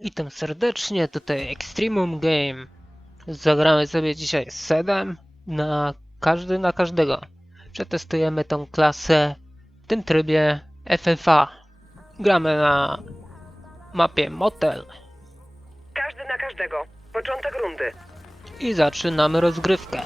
Witam serdecznie, tutaj Extremum Game. Zagramy sobie dzisiaj z Sedem na każdy na każdego. Przetestujemy tą klasę w tym trybie FFA. Gramy na mapie Motel Każdy na każdego. Początek rundy. i zaczynamy rozgrywkę.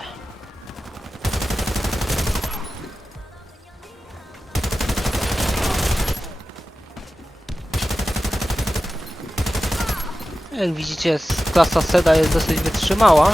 Jak widzicie, klasa Seda jest dosyć wytrzymała.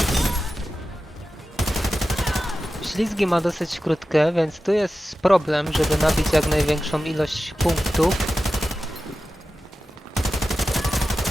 Ślizgi ma dosyć krótkie, więc tu jest problem, żeby nabić jak największą ilość punktów.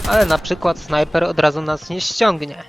Ale na przykład snajper od razu nas nie ściągnie.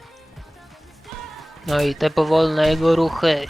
No i te powolne jego ruchy.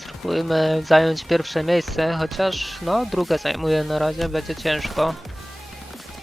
Spróbujmy zająć pierwsze miejsce, chociaż no drugie zajmuję na razie, będzie ciężko.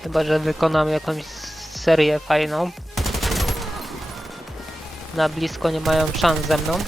Chyba, że wykonam jakąś serię fajną. Na blisko nie mają szans ze mną.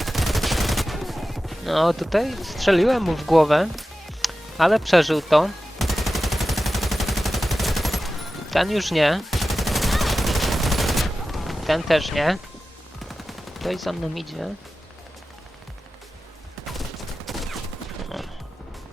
No tutaj strzeliłem mu w głowę, ale przeżył to. Ten już nie. Ten też nie. Ktoś za mną idzie.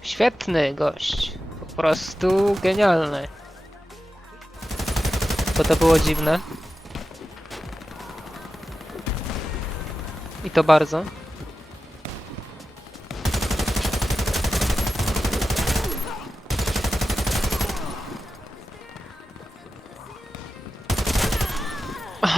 Świetny gość. Po prostu genialny. Bo to było dziwne. I to bardzo.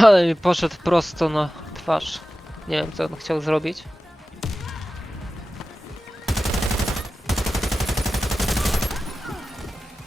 Ale mi poszedł prosto na twarz. Nie wiem co on chciał zrobić.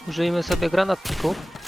Użyjmy sobie granatników.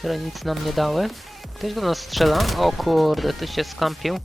Które nic nam nie dały. Ktoś do nas strzela. O kurde, tu się skampił.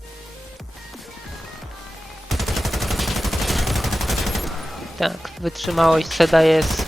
Tak, wytrzymałość Seda jest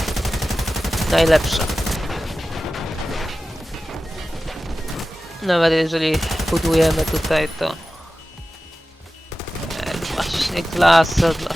najlepsza. Nawet jeżeli budujemy tutaj to właśnie klasa dla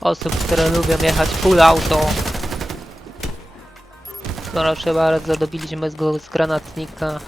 osób, które lubią jechać full auto. Proszę bardzo, dobiliśmy go z granatnika.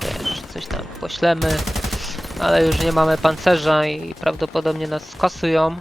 Też coś tam poślemy. Ale już nie mamy pancerza i prawdopodobnie nas skasują.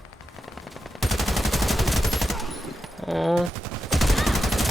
O.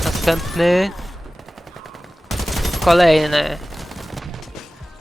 Następny. Kolejny.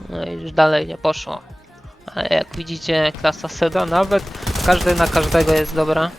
No i już dalej nie poszło. Ale jak widzicie, klasa Seda nawet każdy na każdego jest dobra.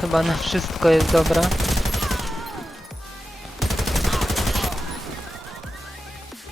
Chyba na wszystko jest dobra.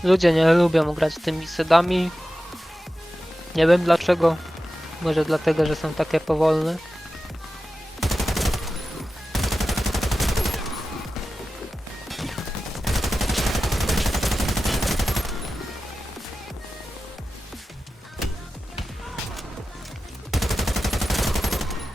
Ludzie nie lubią grać tymi sedami. Nie wiem dlaczego. Może dlatego, że są takie powolne.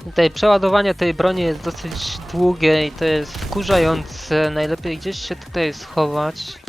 Tutaj przeładowanie tej broni jest dosyć długie i to jest wkurzające. Najlepiej gdzieś się tutaj schować.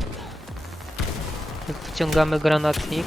Jak wyciągamy granatnik.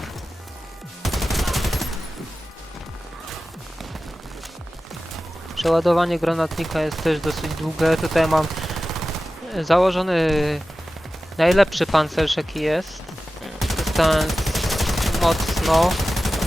Przeładowanie granatnika jest też dosyć długie. Tutaj mam e, założony najlepszy pancerz jaki jest. Dostałem mocno.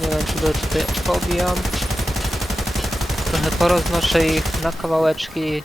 Nie wiem czy go tutaj pobijam. Trochę poroznoszę ich na kawałeczki.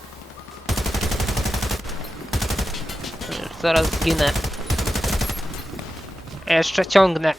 Już Zaraz zginę. Jeszcze ciągnę.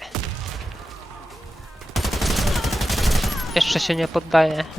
Jeszcze się nie poddaję.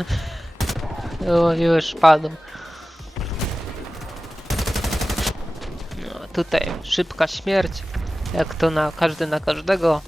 O, już padł. No, tutaj szybka śmierć. Jak to na każdy na każdego.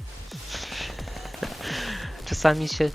Czasami się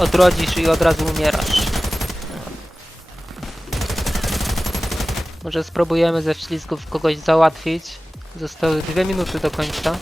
odrodzisz i od razu umierasz. Może spróbujemy ze ślizgów kogoś załatwić. Zostały dwie minuty do końca.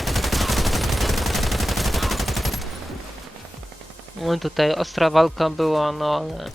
No tutaj ostra walka była, no ale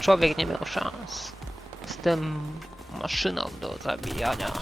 człowiek nie miał szans. Jestem maszyną do zabijania.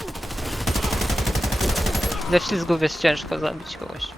Ze ślizgów jest ciężko zabić kogoś.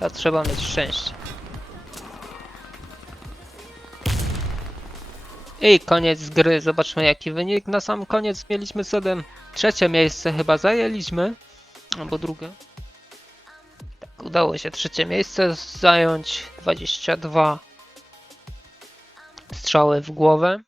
To trzeba mieć szczęście. I koniec gry. Zobaczmy jaki wynik. Na sam koniec mieliśmy sobie trzecie miejsce chyba zajęliśmy. Albo drugie. Udało się trzecie miejsce zająć. 22 strzały w głowę.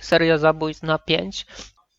Seria zabójstw na 5.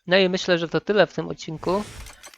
No i myślę, że to tyle w tym odcinku.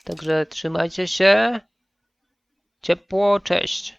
Także trzymajcie się. Ciepło, cześć.